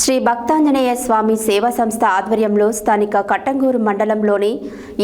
శ్రీ భక్తాంజనేయ స్వామి సేవా సంస్థ ఆధ్వర్యంలో స్థానిక కట్టంగూరు మండలంలోని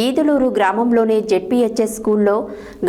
ఈదులూరు గ్రామంలోని జెడ్పీహెచ్ఎస్ స్కూల్లో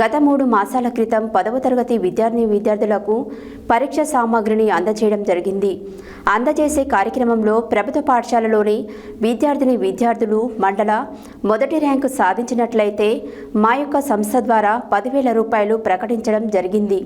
గత మూడు మాసాల క్రితం పదవ తరగతి విద్యార్థి విద్యార్థులకు పరీక్ష సామాగ్రిని అందజేయడం జరిగింది. అందజేసే కార్యక్రమంలో ప్రభుత్వ పాఠశాలలోని విద్యార్థిని విద్యార్థులు మండల మొదటి ర్యాంకు సాధించినట్లయితే మా యొక్క సంస్థ ద్వారా పదివేల రూపాయలు ప్రకటించడం జరిగింది.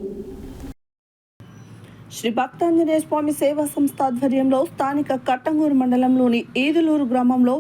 శ్రీ భక్తాంజనేయ స్వామి సేవా సంస్థ ఆధ్వర్యంలో స్థానిక కట్టంగూరు మండలంలోని ఈదులూరు గ్రామంలో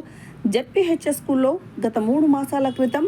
జెడ్పీహెచ్ఎస్ స్కూల్లో గత మూడు మాసాల క్రితం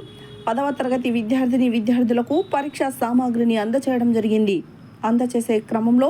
పదవ తరగతి విద్యార్థిని విద్యార్థులకు పరీక్షా సామాగ్రిని అందచేయడం జరిగింది. అందచేసే క్రమంలో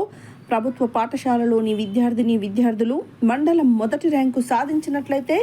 ప్రభుత్వ పాఠశాలలోని విద్యార్థిని విద్యార్థులు మండలం మొదటి ర్యాంకు సాధించినట్లయితే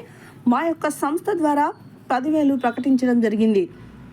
మా యొక్క సంస్థ ద్వారా పదివేలు ప్రకటించడం జరిగింది.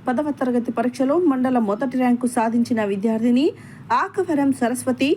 పదవ తరగతి పరీక్షలో మండల మొదటి ర్యాంకు సాధించిన విద్యార్థిని ఆకవరం సరస్వతి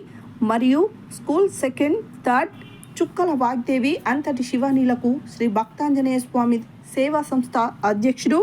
మరియు స్కూల్ సెకండ్ థర్డ్ చుక్కల వాగ్దేవి అంతటి శివానీలకు శ్రీ భక్తాంజనేయ స్వామి సేవా సంస్థ అధ్యక్షుడు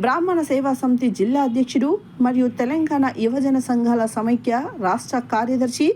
బ్రాహ్మణ సేవా సమితి జిల్లా అధ్యక్షుడు మరియు తెలంగాణ యువజన సంఘాల సమైక్య రాష్ట్ర కార్యదర్శి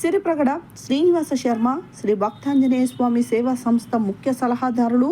సిరిప్రగడ శ్రీనివాస శర్మ శ్రీ భక్తాంజనేయ స్వామి సేవా సంస్థ ముఖ్య సలహాదారులు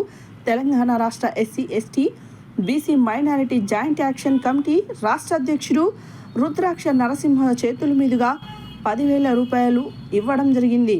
తెలంగాణ రాష్ట్ర SC ST BC minority joint action committee రాష్ట్ర అధ్యక్షుడు రుద్రాక్ష నరసింహ చేతుల మీదుగా పదివేల రూపాయలు ఇవ్వడం జరిగింది.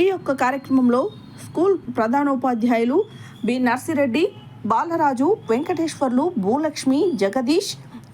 ఈ యొక్క కార్యక్రమంలో స్కూల్ ప్రధానోపాధ్యాయులు బి. నర్సిరెడ్డి బాలరాజు వెంకటేశ్వర్లు భూలక్ష్మి జగదీష్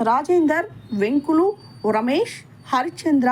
రాజేందర్ వెంకులు రమేష్ హరిచంద్ర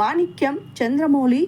మాణిక్యం చంద్రమౌళి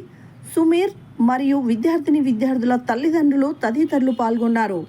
సుమీర్ మరియు విద్యార్థిని విద్యార్థుల తల్లిదండ్రులు తదితరులు పాల్గొన్నారు.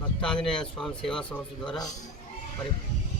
భక్తాంజనేయ స్వామి సేవా సంస్థ ద్వారా మరి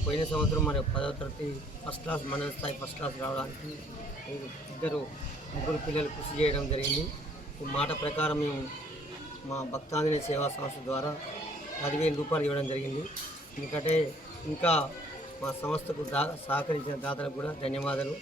పోయిన సంవత్సరం మరి పదవ తరగతి ఫస్ట్ క్లాస్ మండల స్థాయి ఫస్ట్ క్లాస్ రావడానికి ఇద్దరు ముగ్గురు పిల్లలు కృషి చేయడం జరిగింది. ఈ మాట ప్రకారం మేము మా భక్తాంజనేయ సేవా సంస్థ ద్వారా పదివేల రూపాయలు ఇవ్వడం జరిగింది. ఎందుకంటే ఇంకా మా సంస్థకు దా సహకరించిన దాతలకు కూడా ధన్యవాదాలు.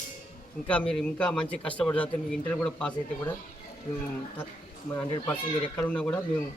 ఇంకా మీరు ఇంకా మంచి కష్టపడి చదివితే మీ ఇంటర్ కూడా పాస్ అయితే కూడా మేము హండ్రెడ్ పర్సెంట్ మీరు ఎక్కడ ఉన్నా కూడా మేము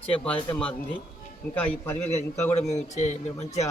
ఇచ్చే బాధ్యత మాది. ఇంకా ఈ పదివేలు ఇంకా కూడా మేము ఇచ్చే మీరు మంచిగా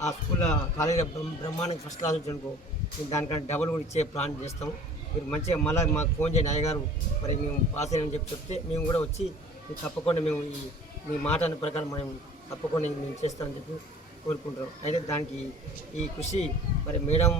ఆ స్కూల్లో కాలేజీలో బ్రహ్మ- బ్రహ్మాండంగా ఫస్ట్ క్లాస్ వచ్చనుకో మేము దానికంటే డబుల్ కూడా ఇచ్చే ప్లాన్ చేస్తాం. మీరు మంచిగా మళ్ళీ మాకు ఫోన్ చేయండి అయ్యగారు మరి మేము పాస్ అయ్యామని చెప్పి చెప్తే మేము కూడా వచ్చి మీకు తప్పకుండా మేము ఈ మీ మాట అన్న ప్రకారం మేము తప్పకుండా మేము చేస్తామని చెప్పి కోరుకుంటున్నాం. అయితే దానికి ఈ కృషి మరి మేడం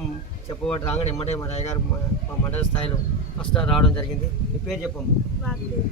చెప్పబడి రాగానే ఎమ్మటే మరి అయ్యగారు మా మా మండల స్థాయిలో ఫస్ట్ రావడం జరిగింది. మీ పేరు చెప్పము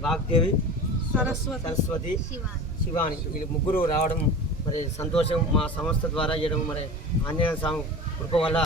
వాగ్దేవి. సరస్వతి. సరస్వతి. శివాని. వీళ్ళు ముగ్గురు రావడం మరి సంతోషం మా సంస్థ ద్వారా చేయడం మరి ఆంజనేయ స్వామి కృప వల్ల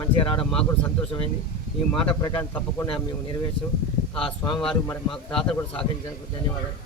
మంచిగా రావడం మాకు కూడా సంతోషమైంది. ఈ మాట ప్రకారం తప్పకుండా మేము నెరవేర్చాం. ఆ స్వామివారు మరి మాకు దాత కూడా సహకరించడానికి ధన్యవాదాలు.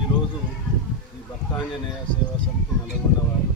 ఈరోజు ఈ భక్తాంజనేయ సేవా సమితి నల్గొండ వారు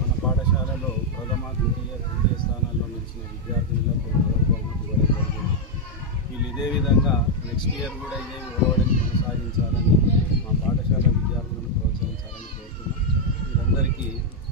మన పాఠశాలలో ప్రథమ ద్వితీయ తృతీయ స్థానాల్లో నిలిచిన విద్యార్థులకు మొదటి బహుమతి ఇవ్వడం జరిగింది వీళ్ళు ఇదే విధంగా నెక్స్ట్ ఇయర్ కూడా ఇదే ఒరవడిని కొనసాగించాలని మా పాఠశాల విద్యార్థులను ప్రోత్సహించాలని కోరుతున్నాం. మీరందరికీ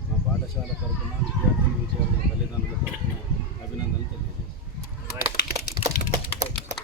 మా పాఠశాల తరఫున విద్యార్థులు విద్యార్థుల తల్లిదండ్రుల తరఫున అభినందనలు తెలియజేస్తాను